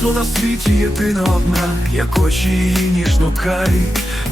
Для на світі єдина одна, як очі її ніжно карі.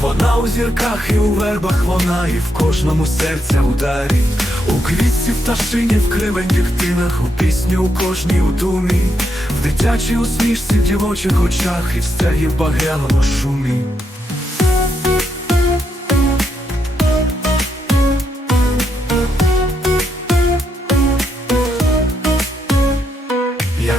Вона у зірках і у вербах вона, і в кожному серця ударі. У квітці, в пташині, в кривеньких тинах, у пісні у кожній у думі, в дитячій усмішці, в дівочих очах, і в стегі в багряному шумі.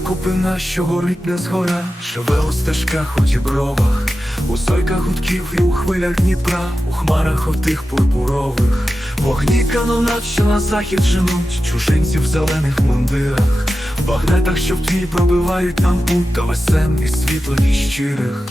Купина, що горить не згора, живе у стежках у дібровах, у сойках гудків і у хвилях Дніпра, у хмарах отих пурпурових, вогні канонат, що на захід женуть, чужинці в зелених мундирах, в багнетах, що в твій пробивають нам путь та весен і світло і щирих.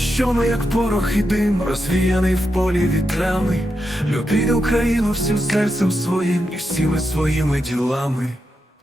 Ніщо ми, як порох і дим, розвіяний в полі вітрами. Любіть Україну всім серцем своїм і всіми своїми ділами.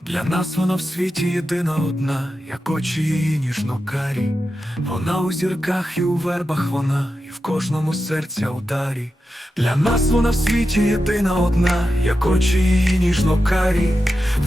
Для нас вона в світі єдина одна, як очі її ніжно карі. Вона у зірках і у вербах вона, і в кожному серця ударі. Для нас вона в світі єдина одна, як очі її ніжно карі.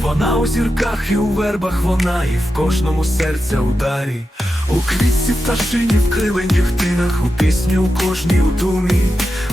Вона у зірках і у вербах вона, і в кожному серця ударі. У квітці пташині, в кривеньких тинах, у пісні у кожній у думі,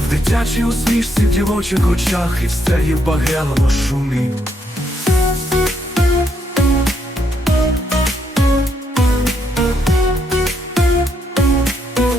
в дитячій усмішці, в дівочих очах, і в стегі в багряному шумі.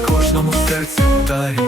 Кожному серці ударі,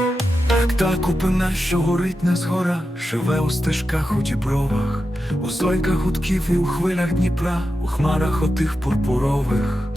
як та купина, що горить не згора, живе у стежках у дібровах, у зойках гудків і у хвилях Дніпра, у хмарах отих пурпурових.